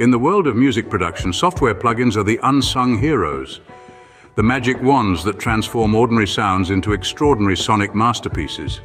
In the world of music production, software plugins are the unsung heroes. The magic wands that transform ordinary sounds into extraordinary sonic masterpieces.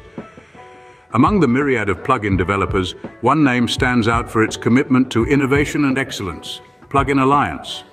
Among the myriad of plugin developers, one name stands out for its commitment to innovation and excellence, Plugin Alliance.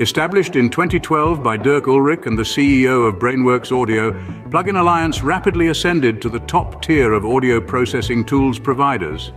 Established in 2012 by Dirk Ulrich and the CEO of Brainworx Audio, Plugin Alliance rapidly ascended to the top tier of audio processing tools providers.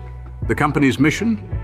The company's mission?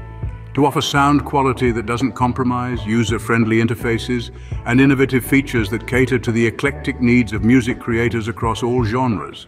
To offer sound quality that doesn't compromise, user-friendly interfaces, and innovative features that cater to the eclectic needs of music creators across all genres.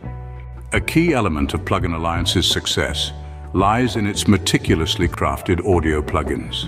A key element of Plugin Alliance's success lies in its meticulously crafted audio plugins.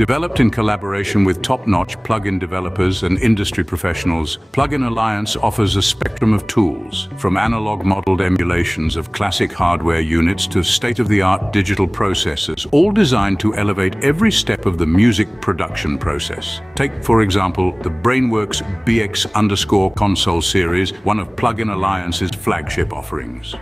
Developed in collaboration with top-notch plugin developers and industry professionals, Plugin Alliance offers a spectrum of tools, from analog-modeled emulations of classic hardware units to state-of-the-art digital processors, all designed to elevate every step of the music production process. Take, for example, the Brainworx BX underscore console series, one of Plugin Alliance's flagship offerings.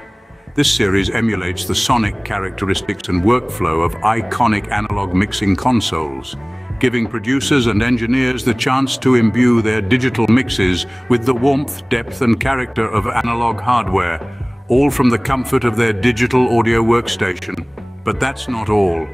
This series emulates the sonic characteristics and workflow of iconic analog mixing consoles, giving producers and engineers the chance to imbue their digital mixes with the warmth, depth and character of analog hardware, all from the comfort of their digital audio workstation. But that's not all.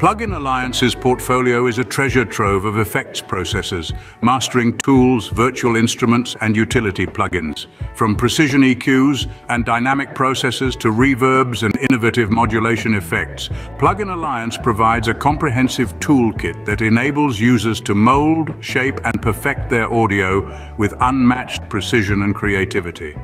Plugin Alliance's portfolio is a treasure trove of effects processors, mastering tools, virtual instruments, and utility plugins. From precision EQs and dynamic processors to reverbs and innovative modulation effects, Plugin Alliance provides a comprehensive toolkit that enables users to mold, shape, and perfect their audio with unmatched precision and creativity.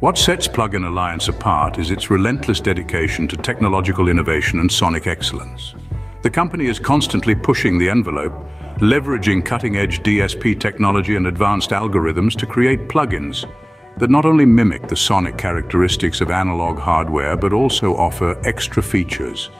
What sets Plugin Alliance apart is its relentless dedication to technological innovation and sonic excellence. The company is constantly pushing the envelope, leveraging cutting-edge DSP technology and advanced algorithms to create plugins that not only mimic the sonic characteristics of analog hardware but also offer extra features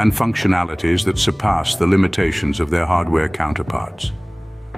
and functionalities that surpass the limitations of their hardware counterparts.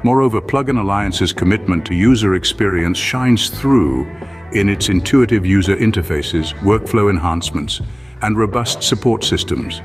Moreover, Plugin Alliance's commitment to user experience shines through in its intuitive user interfaces, workflow enhancements, and robust support systems.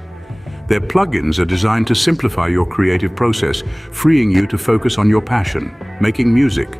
Their plugins are designed to simplify your creative process, freeing you to focus on your passion, making music.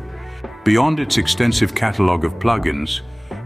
Beyond its extensive catalog of plugins,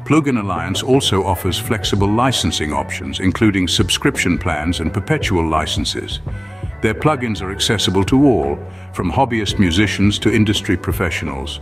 Plugin Alliance also offers flexible licensing options, including subscription plans and perpetual licenses. Their plugins are accessible to all, from hobbyist musicians to industry professionals.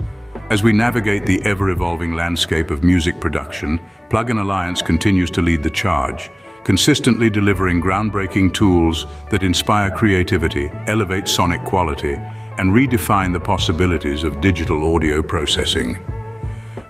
As we navigate the ever-evolving landscape of music production, Plugin Alliance continues to lead the charge, consistently delivering groundbreaking tools that inspire creativity, elevate sonic quality, and redefine the possibilities of digital audio processing.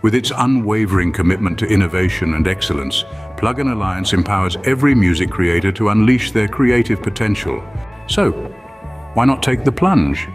With its unwavering commitment to innovation and excellence, Plugin Alliance empowers every music creator to unleash their creative potential. So, why not take the plunge?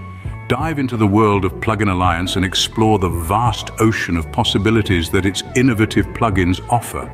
Dive into the world of Plugin Alliance and explore the vast ocean of possibilities that its innovative plugins offer.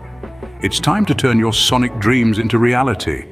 It's time to turn your sonic dreams into reality.